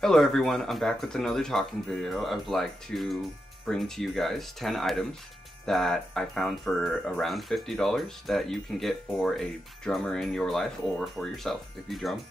Hello everyone, I'm back with another talking video. I would like to bring to you guys 10 items that I found for around $50 that you can get for a drummer in your life or for yourself if you drum.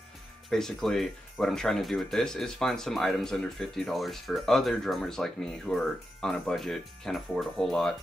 Basically, what I'm trying to do with this is find some items under $50 for other drummers like me who are on a budget, can't afford a whole lot.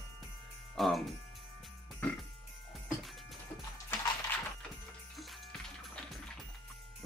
Um, are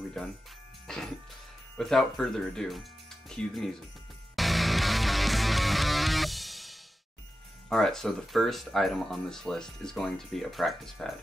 we done? Without further ado, cue the music. Alright, so the first item on this list is going to be a practice pad.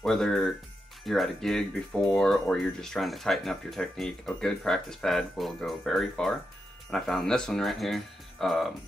Whether you're at a gig before or you're just trying to tighten up your technique, a good practice pad will go very far. And I found this one right here um,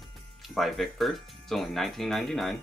by Vic Firth. It's only $19.99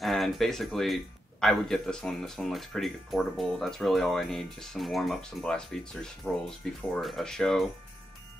and basically I would get this one. This one looks pretty good portable. That's really all I need. Just some warm-ups, some blast beats or rolls before a show.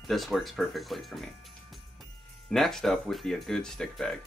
This works perfectly for me. Next up would be a good stick bag.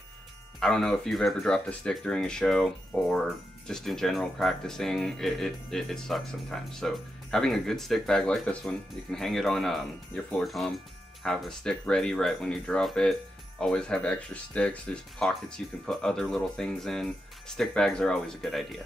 I don't know if you've ever dropped a stick during a show or just in general practicing, it, it, it, it sucks sometimes. So having a good stick bag like this one, you can hang it on um, your floor tom, have a stick ready right when you drop it, always have extra sticks, there's pockets you can put other little things in, stick bags are always a good idea.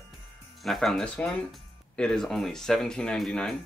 And I found this one, it is only $17.99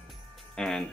and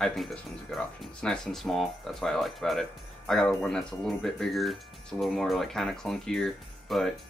I think this one's a good option. It's nice and small, that's why I liked about it. I got a one that's a little bit bigger, it's a little more like kind of clunkier, but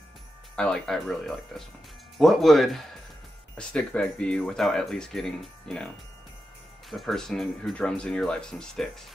I like, I really like this one. What would a stick bag be without at least getting, you know, the person who drums in your life some sticks?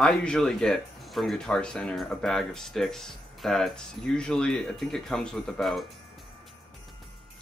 I usually get from Guitar Center a bag of sticks that's usually, I think it comes with about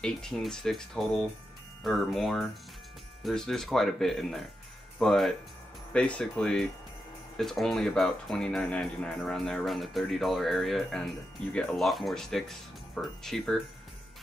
18 sticks total or more. There's, there's quite a bit in there. But basically, it's only about $29.99 around there, around the $30 area, and you get a lot more sticks for cheaper.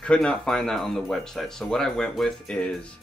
Could not find that on the website. So what I went with is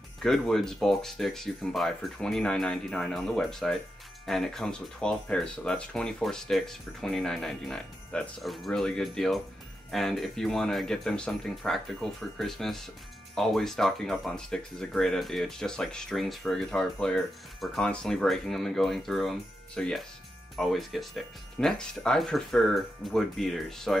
Goodwood's bulk sticks you can buy for $29.99 on the website and it comes with 12 pairs, so that's 24 sticks for $29.99. That's a really good deal. And if you want to get them something practical for Christmas, always stocking up on sticks is a great idea. It's just like strings for a guitar player. We're constantly breaking them and going through them. So yes, always get sticks. Next, I prefer wood beaters. So I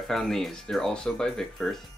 found these. They're also by Vic Firth.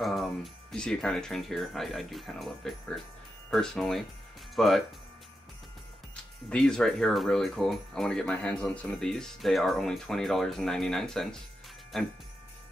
Um, you see a kind of trend here. I, I do kind of love Vic Firth personally. But these right here are really cool. I want to get my hands on some of these. They are only $20.99. And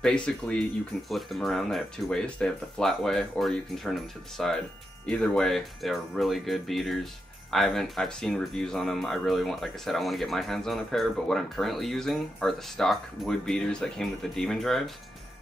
basically you can flip them around. They have two ways. They have the flat way or you can turn them to the side. Either way, they are really good beaters. I haven't, I've seen reviews on them. I really want, like I said, I want to get my hands on a pair, but what I'm currently using are the stock wood beaters that came with the Demon drives.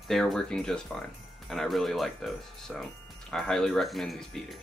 They are working just fine, and I really like those, so I highly recommend these beaters.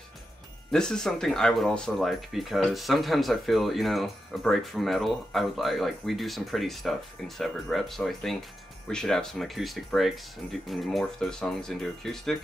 This is something I would also like because sometimes I feel, you know, a break from metal. I would like, like we do some pretty stuff in Severed Rep, so I think we should have some acoustic breaks and, do, and morph those songs into acoustic.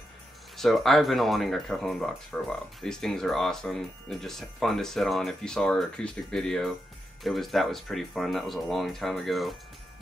So I've been wanting a cajon box for a while. These things are awesome. They're just fun to sit on. If you saw our acoustic video, it was that was pretty fun. That was a long time ago.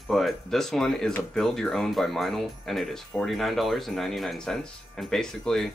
But this one is a build your own by Meinl and it is $49.99 and basically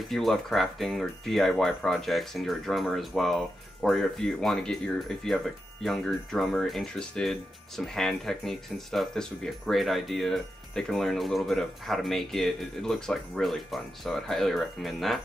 if you love crafting or DIY projects and you're a drummer as well, or if you want to get your, if you have a younger drummer interested, some hand techniques and stuff, this would be a great idea. They can learn a little bit of how to make it. It, it looks like really fun, so I'd highly recommend that.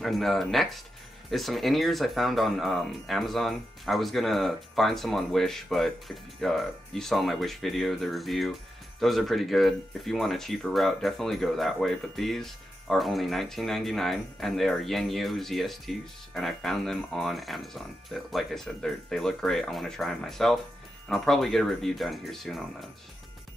And uh, next is some in-ears I found on um, Amazon. I was gonna find some on Wish, but if uh, you saw my Wish video, the review, those are pretty good. If you want a cheaper route, definitely go that way, but these, are only $19.99 and they are Yinyoo ZSTs and I found them on Amazon. Like I said, they look great. I want to try them myself and I'll probably get a review done here soon on those.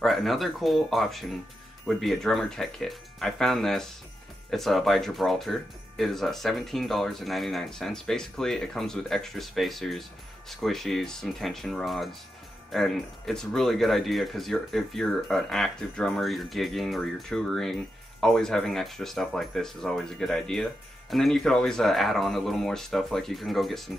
Alright, another cool option would be a drummer tech kit. I found this, it's uh, by Gibraltar. It is uh, $17.99. Basically, it comes with extra spacers, squishies, some tension rods, and it's a really good idea because you're, if you're an active drummer, you're gigging or you're touring, always having extra stuff like this is always a good idea. And then you could always uh, add on a little more stuff, like you can go get some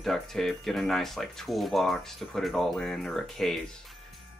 duct tape, get a nice like toolbox to put it all in, or a case,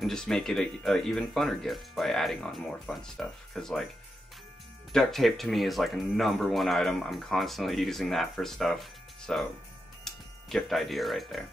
and just make it a, even funner gift by adding on more fun stuff. Because like, duct tape to me is like a number one item. I'm constantly using that for stuff, so gift idea right there.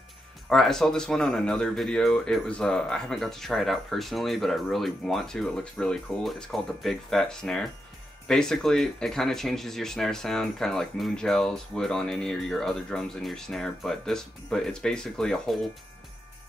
Alright, I saw this one on another video. It was, uh, I haven't got to try it out personally, but I really want to. It looks really cool. It's called the Big Fat Snare. Basically, it kind of changes your snare sound, kind of like moon gels would on any of your other drums in your snare, but this, but it's basically a whole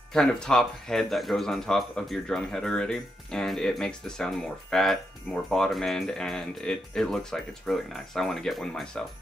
kind of top head that goes on top of your drum head already, and it makes the sound more fat, more bottom end, and it, it looks like it's really nice. I want to get one myself.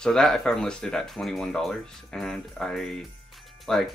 So that I found listed at $21, and I, like,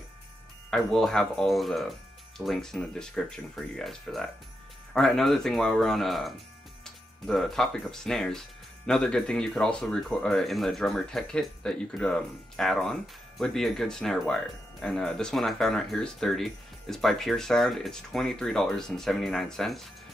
I will have all the links in the description for you guys for that. Alright, another thing while we're on uh, the topic of snares, another good thing you could also record uh, in the drummer tech kit that you could um, add on would be a good snare wire. And uh, this one I found right here is 30. It's by Pure Sound. It's $23.79.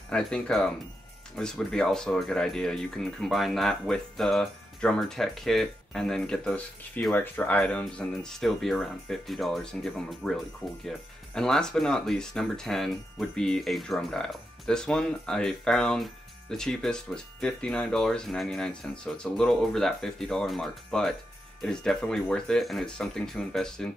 And I think um, this would be also a good idea. You can combine that with the drummer tech kit and then get those few extra items and then still be around $50 and give them a really cool gift. And last but not least, number 10 would be a drum dial. This one I found the cheapest was $59.99, so it's a little over that $50 mark, but it is definitely worth it and it's something to invest in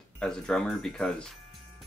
as a drummer because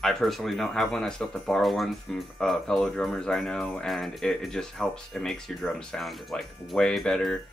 I personally don't have one. I still have to borrow one from uh, fellow drummers I know and it, it, just helps, it makes your drums sound like way better.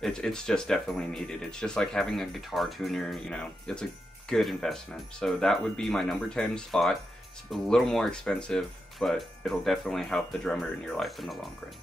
It, it's just definitely needed. It's just like having a guitar tuner, you know, it's a good investment. So that would be my number 10 spot. It's a little more expensive, but it'll definitely help the drummer in your life in the long run.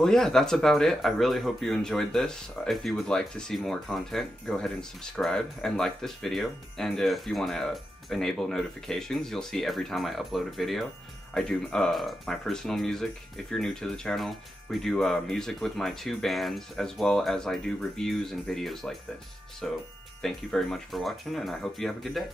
Well, yeah, that's about it. I really hope you enjoyed this. If you would like to see more content, go ahead and subscribe and like this video. And if you want to enable notifications, you'll see every time I upload a video. I do uh, my personal music. If you're new to the channel, we do uh, music with my two bands, as well as I do reviews and videos like this. So thank you very much for watching, and I hope you have a good day.